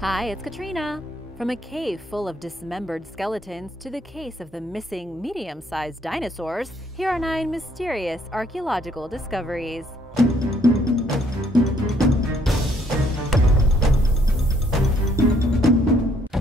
Hi, it's Katrina. From a cave full of dismembered skeletons to the case of the missing medium sized dinosaurs, here are nine mysterious archaeological discoveries.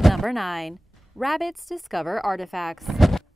Number 9. Rabbits discover artifacts.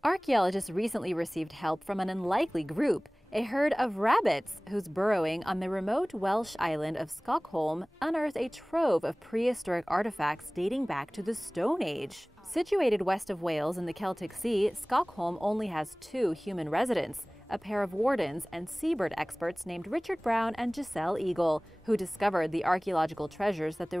Archaeologists recently received help from an unlikely group a herd of rabbits, whose burrowing on the remote Welsh island of Skokholm unearthed a trove of prehistoric artifacts dating back to the Stone Age. Situated west of Wales in the Celtic Sea, Skokholm only has two human residents a pair of wardens and seabird experts named Richard Brown and Giselle Eagle, who discovered the archaeological treasures that the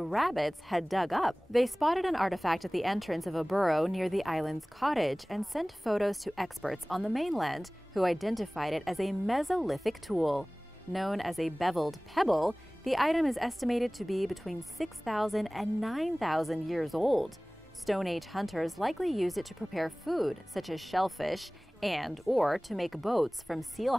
rabbits had dug up. They spotted an artifact at the entrance of a burrow near the island's cottage and sent photos to experts on the mainland, who identified it as a Mesolithic tool. Known as a beveled pebble, the item is estimated to be between 6,000 and 9,000 years old. Stone Age hunters likely used it to prepare food, such as shellfish, and or to make boats from seal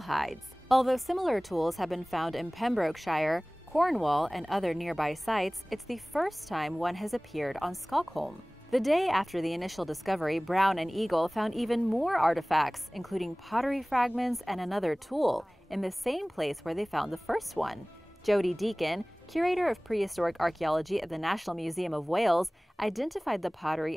hides. Although similar tools have been found in Pembrokeshire, Cornwall, and other nearby sites, it's the first time one has appeared on Skokholm. The day after the initial discovery, Brown and Eagle found even more artifacts, including pottery fragments and another tool, in the same place where they found the first one. Jody Deacon, curator of prehistoric archaeology at the National Museum of Wales, identified the pottery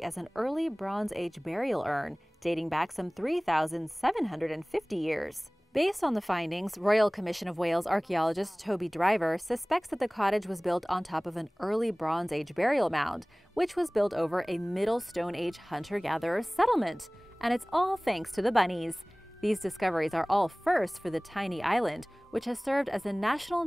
as an early Bronze Age burial urn dating back some 3,750 years. Based on the findings, Royal Commission of Wales archaeologist Toby Driver suspects that the cottage was built on top of an early Bronze Age burial mound, which was built over a Middle Stone Age hunter-gatherer settlement. And it's all thanks to the bunnies. These discoveries are all first for the tiny island, which has served as a national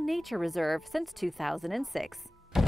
nature reserve since 2006.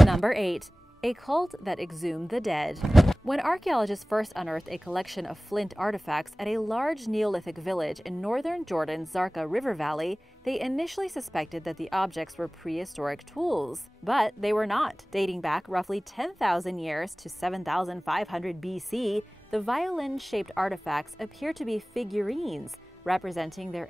Number 8 a cult that exhumed the dead. When archaeologists first unearthed a collection of flint artifacts at a large Neolithic village in northern Jordan's Zarqa River Valley, they initially suspected that the objects were prehistoric tools. But they were not. Dating back roughly 10,000 years to 7,500 BC, the violin-shaped artifacts appear to be figurines, representing their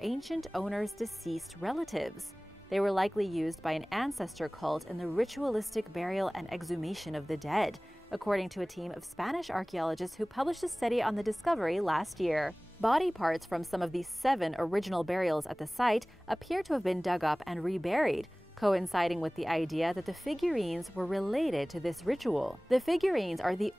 ancient owner's deceased relatives. They were likely used by an ancestor cult in the ritualistic burial and exhumation of the dead, according to a team of Spanish archaeologists who published a study on the discovery last year. Body parts from some of the seven original burials at the site appear to have been dug up and reburied, coinciding with the idea that the figurines were related to this ritual. The figurines are the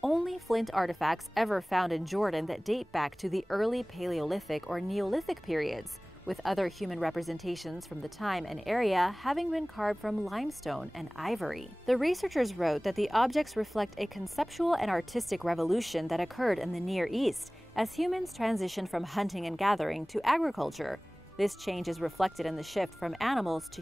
only flint artifacts ever found in Jordan that date back to the early Paleolithic or Neolithic periods with other human representations from the time and area having been carved from limestone and ivory. The researchers wrote that the objects reflect a conceptual and artistic revolution that occurred in the Near East as humans transitioned from hunting and gathering to agriculture. This change is reflected in the shift from animals to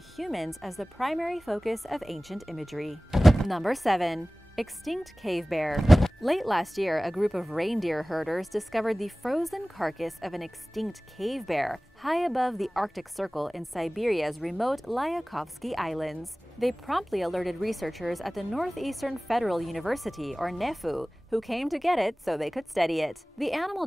humans as the primary focus of ancient imagery. Number 7. Extinct Cave Bear Late last year, a group of reindeer herders discovered the frozen carcass of an extinct cave bear high above the Arctic Circle in Siberia's remote Lyakhovsky Islands. They promptly alerted researchers at the Northeastern Federal University, or NEFU, who came to get it so they could study it. The animal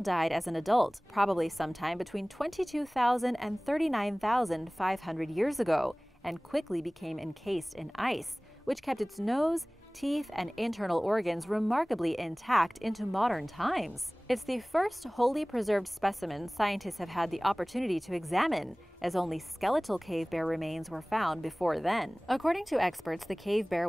died as an adult, probably sometime between 22,000 and 39,500 years ago, and quickly became encased in ice, which kept its nose, teeth, and internal organs remarkably intact into modern times. It's the first wholly preserved specimen scientists have had the opportunity to examine, as only skeletal cave bear remains were found before then. According to experts, the cave bear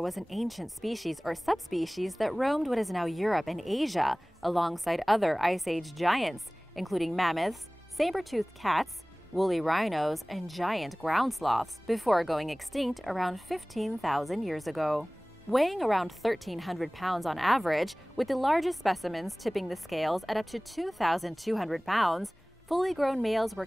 was an ancient species or subspecies that roamed what is now Europe and Asia, alongside other Ice Age giants, including mammoths, saber-toothed cats, woolly rhinos, and giant ground sloths, before going extinct around 15,000 years ago weighing around 1,300 pounds on average, with the largest specimens tipping the scales at up to 2,200 pounds, fully grown males were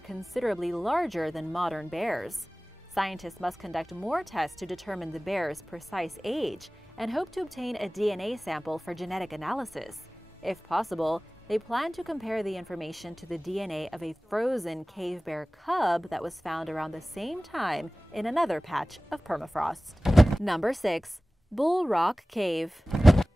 considerably larger than modern bears. Scientists must conduct more tests to determine the bear's precise age and hope to obtain a DNA sample for genetic analysis. If possible, they plan to compare the information to the DNA of a frozen cave bear cub that was found around the same time in another patch of permafrost. Number 6. Bull Rock Cave.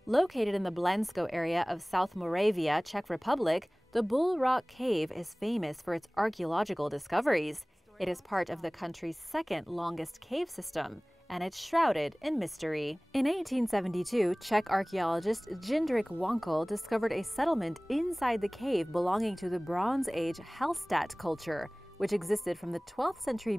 Located in the Blansko area of South Moravia, Czech Republic, the Bull Rock Cave is famous for its archaeological discoveries. It is part of the country's second longest cave system, and it's shrouded in mystery. In 1872, Czech archaeologist Jindřich Wankel discovered a settlement inside the cave belonging to the Bronze Age Hallstatt culture, which existed from the 12th century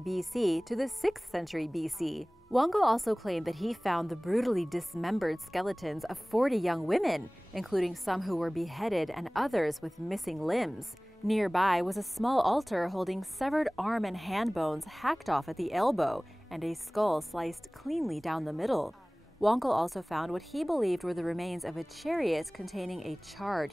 BC to the 6th century BC. Wankel also claimed that he found the brutally dismembered skeletons of 40 young women, including some who were beheaded and others with missing limbs. Nearby was a small altar holding severed arm and hand bones hacked off at the elbow and a skull sliced cleanly down the middle. Wankel also found what he believed were the remains of a chariot containing a charred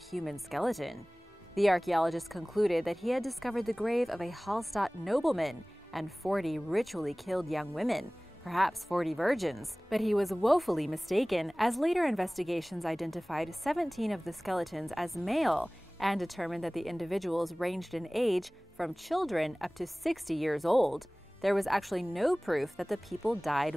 human skeleton. The archaeologist concluded that he had discovered the grave of a Hallstatt nobleman and 40 ritually killed young women, perhaps 40 virgins. But he was woefully mistaken, as later investigations identified 17 of the skeletons as male and determined that the individuals ranged in age from children up to 60 years old. There was actually no proof that the people died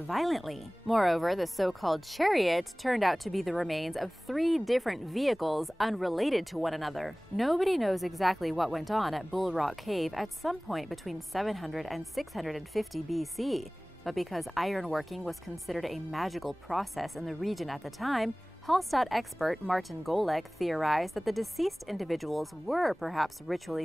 violently. Moreover, the so-called chariot turned out to be the remains of three different vehicles unrelated to one another. Nobody knows exactly what went on at Bull Rock Cave at some point between 700 and 650 BC, but because ironworking was considered a magical process in the region at the time, Hallstatt expert Martin Golec theorized that the deceased individuals were perhaps ritually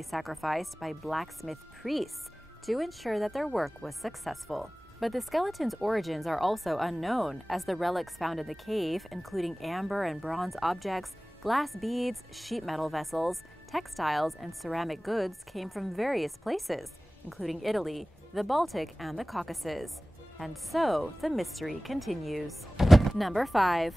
sacrificed by blacksmith priests to ensure that their work was successful. But the skeleton's origins are also unknown, as the relics found in the cave, including amber and bronze objects, glass beads, sheet metal vessels, textiles, and ceramic goods, came from various places, including Italy, the Baltic, and the Caucasus. And so the mystery continues. Number 5.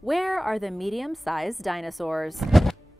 Where are the medium-sized dinosaurs?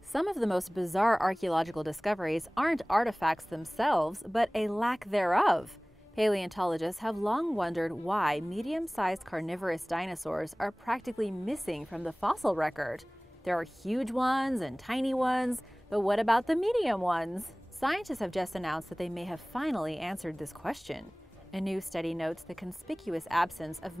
Some of the most bizarre archaeological discoveries aren't artifacts themselves, but a lack thereof. Paleontologists have long wondered why medium-sized carnivorous dinosaurs are practically missing from the fossil record. There are huge ones and tiny ones, but what about the medium ones? Scientists have just announced that they may have finally answered this question. A new study notes the conspicuous absence of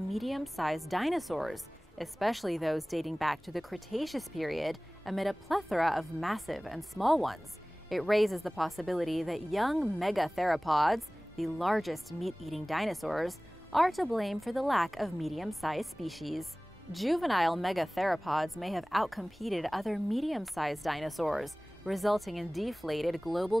medium-sized dinosaurs, especially those dating back to the Cretaceous period, amid a plethora of massive and small ones. It raises the possibility that young megatheropods, the largest meat-eating dinosaurs, are to blame for the lack of medium-sized species. Juvenile megatheropods may have outcompeted other medium-sized dinosaurs, resulting in deflated global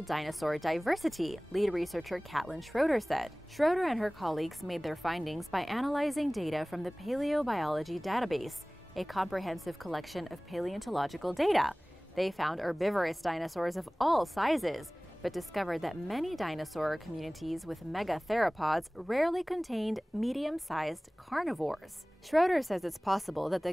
dinosaur diversity, lead researcher Katlin Schroeder said. Schroeder and her colleagues made their findings by analyzing data from the Paleobiology Database, a comprehensive collection of paleontological data. They found herbivorous dinosaurs of all sizes, but discovered that many dinosaur communities with megatheropods rarely contained medium-sized carnivores. Schroeder says it's possible that the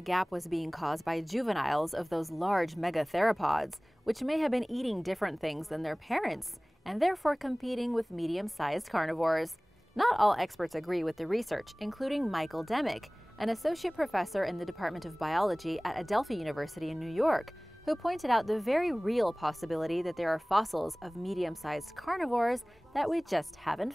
gap was being caused by juveniles of those large megatheropods, which may have been eating different things than their parents, and therefore competing with medium-sized carnivores. Not all experts agree with the research, including Michael D'Emic, an associate professor in the Department of Biology at Adelphi University in New York, who pointed out the very real possibility that there are fossils of medium-sized carnivores that we just haven't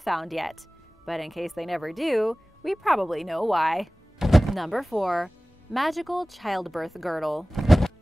found yet. But in case they never do, we probably know why. Number 4. Magical Childbirth Girdle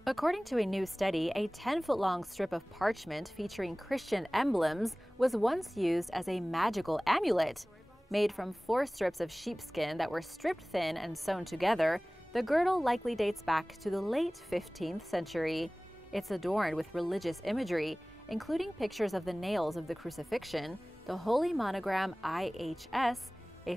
According to a new study, a 10-foot-long strip of parchment featuring Christian emblems was once used as a magical amulet. Made from four strips of sheepskin that were stripped thin and sewn together, the girdle likely dates back to the late 15th century. It's adorned with religious imagery, including pictures of the nails of the crucifixion, the holy monogram IHS, a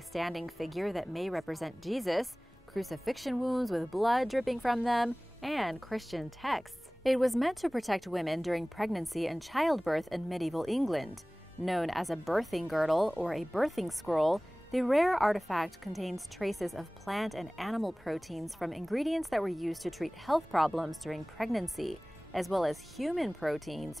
standing figure that may represent Jesus, crucifixion wounds with blood dripping from them, and Christian texts. It was meant to protect women during pregnancy and childbirth in medieval England. Known as a birthing girdle or a birthing scroll, the rare artifact contains traces of plant and animal proteins from ingredients that were used to treat health problems during pregnancy, as well as human proteins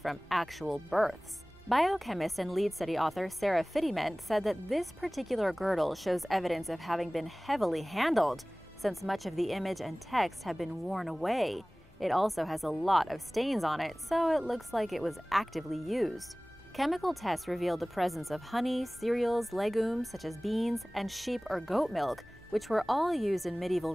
from actual births. Biochemist and lead study author Sarah Fiddyment said that this particular girdle shows evidence of having been heavily handled, since much of the image and text have been worn away. It also has a lot of stains on it, so it looks like it was actively used. Chemical tests revealed the presence of honey, cereals, legumes such as beans, and sheep or goat milk, which were all used in medieval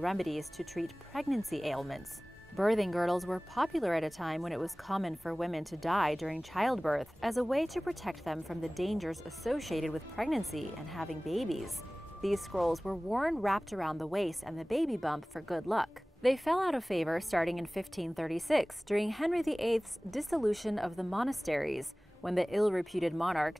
remedies to treat pregnancy ailments. Birthing girdles were popular at a time when it was common for women to die during childbirth as a way to protect them from the dangers associated with pregnancy and having babies. These scrolls were worn wrapped around the waist and the baby bump for good luck. They fell out of favor starting in 1536 during Henry VIII's dissolution of the monasteries, when the ill reputed monarch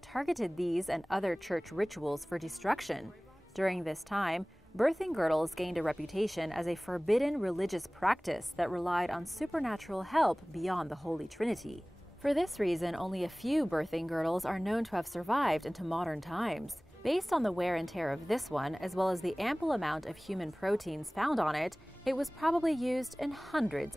targeted these and other church rituals for destruction. During this time, birthing girdles gained a reputation as a forbidden religious practice that relied on supernatural help beyond the Holy Trinity. For this reason, only a few birthing girdles are known to have survived into modern times. Based on the wear and tear of this one, as well as the ample amount of human proteins found on it, it was probably used in hundreds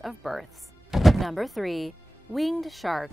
of births. Number 3. Winged Shark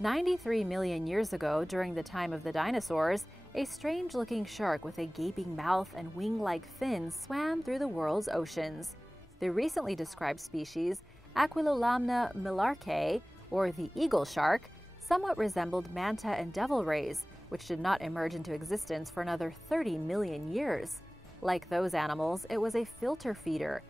93 million years ago, during the time of the dinosaurs, a strange-looking shark with a gaping mouth and wing-like fins swam through the world's oceans. The recently described species, Aquilolamna millarcae, or the eagle shark, somewhat resembled manta and devil rays, which did not emerge into existence for another 30 million years. Like those animals, it was a filter feeder,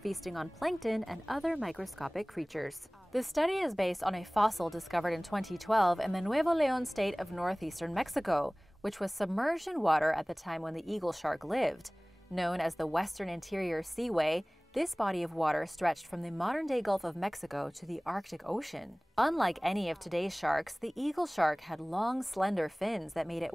feasting on plankton and other microscopic creatures. The study is based on a fossil discovered in 2012 in the Nuevo León state of northeastern Mexico, which was submerged in water at the time when the eagle shark lived. Known as the Western Interior Seaway, this body of water stretched from the modern-day Gulf of Mexico to the Arctic Ocean. Unlike any of today's sharks, the eagle shark had long, slender fins that made it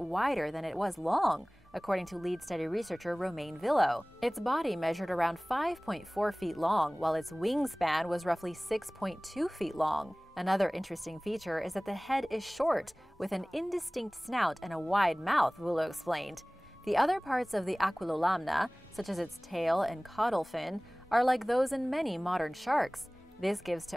wider than it was long, according to lead study researcher Romain Vullo. Its body measured around 5.4 feet long, while its wingspan was roughly 6.2 feet long. Another interesting feature is that the head is short, with an indistinct snout and a wide mouth, Vullo explained. The other parts of the Aquilolamna, such as its tail and caudal fin, are like those in many modern sharks. This gives to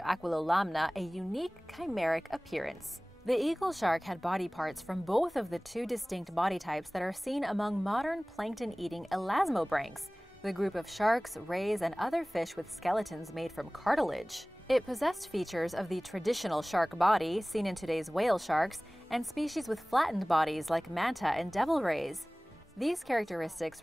Aquilolamna a unique chimeric appearance. The eagle shark had body parts from both of the two distinct body types that are seen among modern plankton-eating elasmobranchs, the group of sharks, rays, and other fish with skeletons made from cartilage. It possessed features of the traditional shark body seen in today's whale sharks and species with flattened bodies like manta and devil rays. These characteristics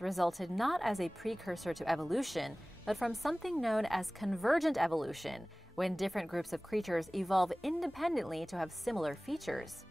resulted not as a precursor to evolution, but from something known as convergent evolution, when different groups of creatures evolve independently to have similar features.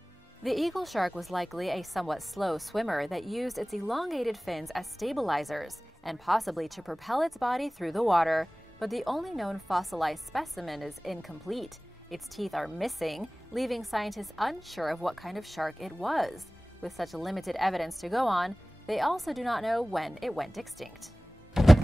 The eagle shark was likely a somewhat slow swimmer that used its elongated fins as stabilizers and possibly to propel its body through the water, but the only known fossilized specimen is incomplete. Its teeth are missing, leaving scientists unsure of what kind of shark it was. With such limited evidence to go on, they also do not know when it went extinct.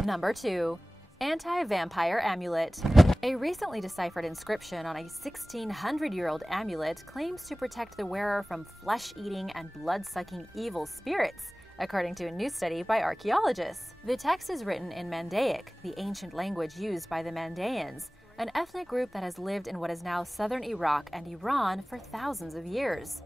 Number 2. Anti-Vampire Amulet A recently deciphered inscription on a 1600-year-old amulet claims to protect the wearer from flesh-eating and blood-sucking evil spirits, according to a new study by archaeologists. The text is written in Mandaic, the ancient language used by the Mandaeans, an ethnic group that has lived in what is now southern Iraq and Iran for thousands of years.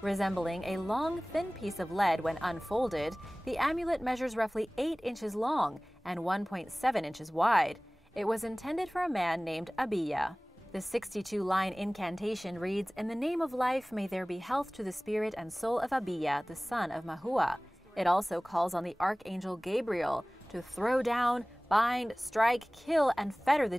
Resembling a long, thin piece of lead when unfolded, the amulet measures roughly 8 inches long and 1.7 inches wide. It was intended for a man named Abiya. The 62-line incantation reads, In the name of life, may there be health to the spirit and soul of Abiya, the son of Mahua. It also calls on the archangel Gabriel to throw down, bind, strike, kill, and fetter the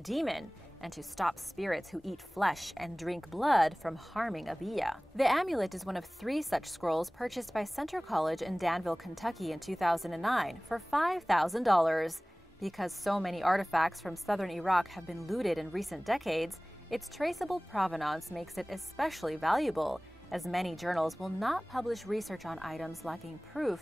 demon and to stop spirits who eat flesh and drink blood from harming Abiya. The amulet is one of three such scrolls purchased by Centre College in Danville, Kentucky in 2009 for $5,000. Because so many artifacts from southern Iraq have been looted in recent decades, its traceable provenance makes it especially valuable, as many journals will not publish research on items lacking proof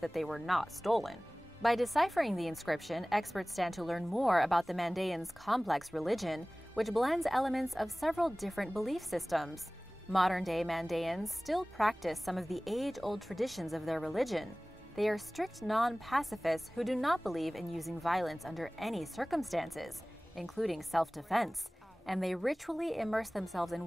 that they were not stolen. By deciphering the inscription, experts stand to learn more about the Mandaeans' complex religion, which blends elements of several different belief systems. Modern-day Mandaeans still practice some of the age-old traditions of their religion. They are strict non-pacifists who do not believe in using violence under any circumstances, including self-defense, and they ritually immerse themselves in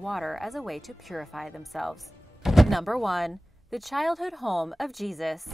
water as a way to purify themselves. Number 1. The Childhood Home of Jesus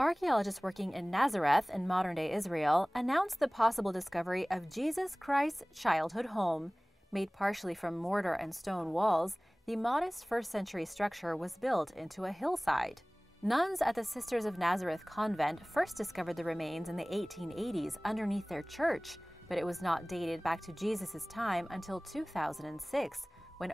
Archaeologists working in Nazareth in modern-day Israel announced the possible discovery of Jesus Christ's childhood home. Made partially from mortar and stone walls, the modest first-century structure was built into a hillside. Nuns at the Sisters of Nazareth convent first discovered the remains in the 1880s underneath their church, but it was not dated back to Jesus' time until 2006, when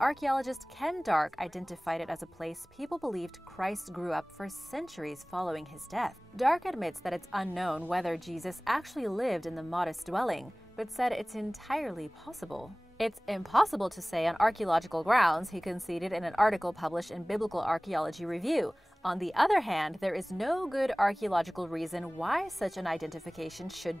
archaeologist Ken Dark identified it as a place people believed Christ grew up for centuries following his death. Dark admits that it's unknown whether Jesus actually lived in the modest dwelling, but said it's entirely possible. It's impossible to say on archaeological grounds, he conceded in an article published in Biblical Archaeology Review. On the other hand, there is no good archaeological reason why such an identification should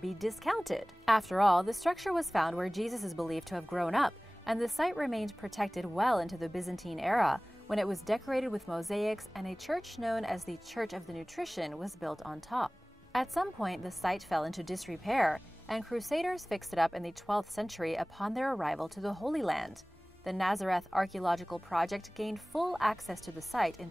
be discounted. After all, the structure was found where Jesus is believed to have grown up, and the site remained protected well into the Byzantine era, when it was decorated with mosaics and a church known as the Church of the Nutrition was built on top. At some point, the site fell into disrepair, and Crusaders fixed it up in the 12th century upon their arrival to the Holy Land. The Nazareth Archaeological Project gained full access to the site in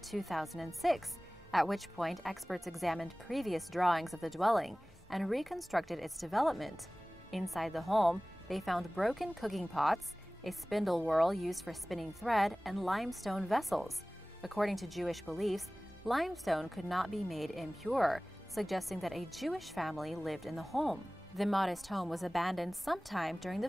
2006, at which point experts examined previous drawings of the dwelling and reconstructed its development. Inside the home, they found broken cooking pots, a spindle whorl used for spinning thread, and limestone vessels. According to Jewish beliefs, limestone could not be made impure, suggesting that a Jewish family lived in the home. The modest home was abandoned sometime during the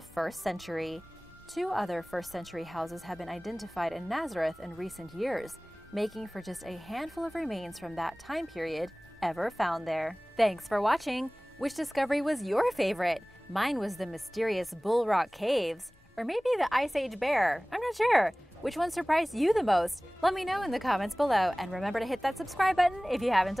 first century. Two other first century houses have been identified in Nazareth in recent years, making for just a handful of remains from that time period ever found there. Thanks for watching! Which discovery was your favorite? Mine was the mysterious Bull Rock Caves. Or maybe the Ice Age Bear. I'm not sure. Which one surprised you the most? Let me know in the comments below and remember to hit that subscribe button if you haven't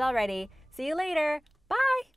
already. See you later. Bye!